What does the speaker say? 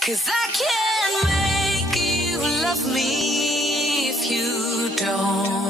Cause I can't make you love me if you don't.